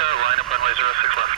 tower, line up runway 06 left.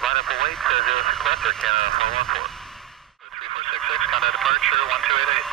Line up await, uh, 06 left, Air Canada 414. 3466, contact departure 1288.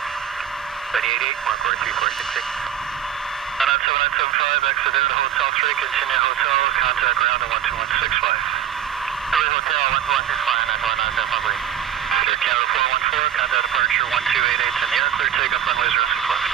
2088, Mark 3466. 7975, exit there to Hotel 3, continue hotel, contact ground at 12165. Three Hotel, 12165, that's 1975, Air Canada 414, contact departure 1288 in the air, clear takeoff runway 06 left.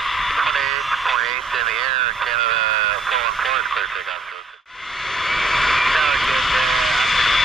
28.8 in the air, Canada 414 is clear takeoff. Tower, good uh, afternoon,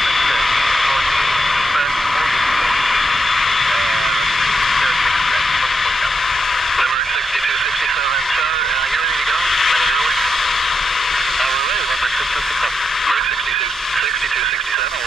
Number 6267, sir, uh, you ready to go? Minute early? Uh, we're ready, number 6267. Number 6267,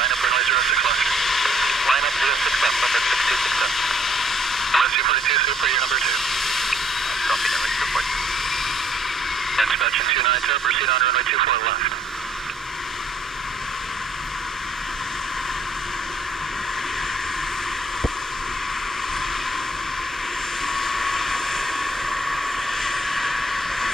line up runway 06 left. Line up 06 left, number 6267. Number 242, super, you're number 2. Copy, number 242. Inspection 29, sir, proceed on runway 24 left. Okay, Emirates 242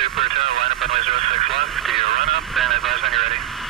Super Tower, line up runway 06 left. Do your run up and advise when you're ready.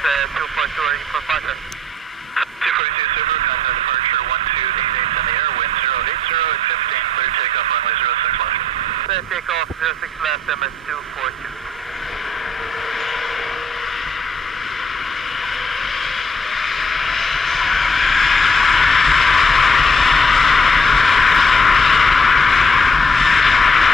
takeoff runway 06 left. Uh, take off 06 left, Emirates 242.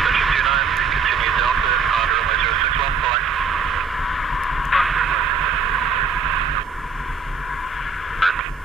Inspection 29, continue Delta on runway 06 left, bye.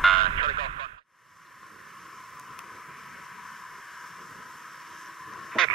Uh, cutting off.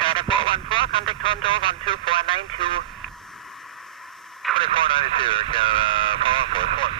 Canada 414, contact 12492. 2492, Air Canada, follow on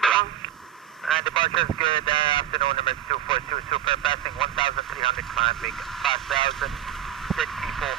Wrong. Uh, departure is good. Uh, afternoon, Emirates 242 Super, passing 1,300 climbing 5,000 six people.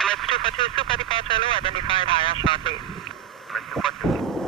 Emirates 242 Super, departure low, identified higher shortly. Emirates 242.